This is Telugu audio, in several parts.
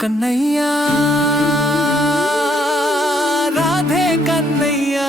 கண்ணையா ராதே கண்ணையா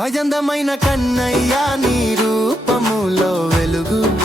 భజందమైన కన్నయ్యా నీ రూపములో వెలుగు.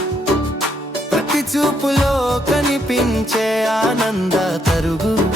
ప్రతి చూపులో కనిపించే ఆనంద తరుగు.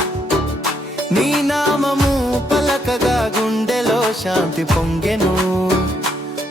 నీ నామము పలకగా గుండెలో శాంతి పొంగెను.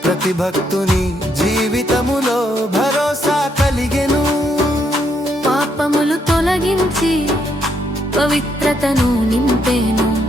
ప్రతి భక్తుని జీవితములో భరోసా కలిగెను. పాపములు తొలగించి పవిత్రతను నింపేను.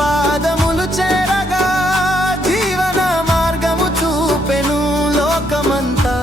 పాదములు చేరగా జీవన మార్గము చూపెను లోకమంతా.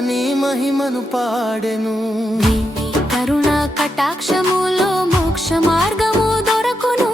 నీ మహిమను పాడెను. కరుణ కటాక్షములో మోక్ష మార్గము దొరకును.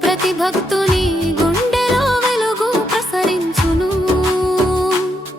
ప్రతి భక్తుని గుండెలో వెలుగు ప్రసరించును.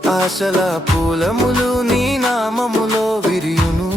ఆశల పూలములు నీ నామములో విరియును.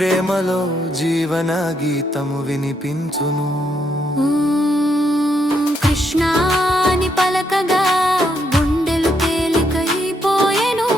ప్రేమలో జీవన గీతము వినిపించును. కృష్ణాని పలకగా గుండెలు తేలికైపోయెను.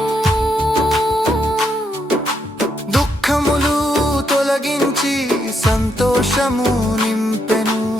దుఃఖములు తొలగించి సంతోషము నింపెను.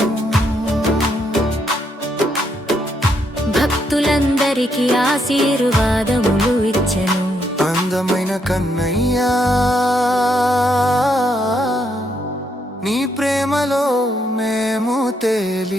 భక్తులందరికీ ఆశీర్వాదములు ఇచ్చెను. అందమైన కన్నయ్యా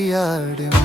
விளையாடும்.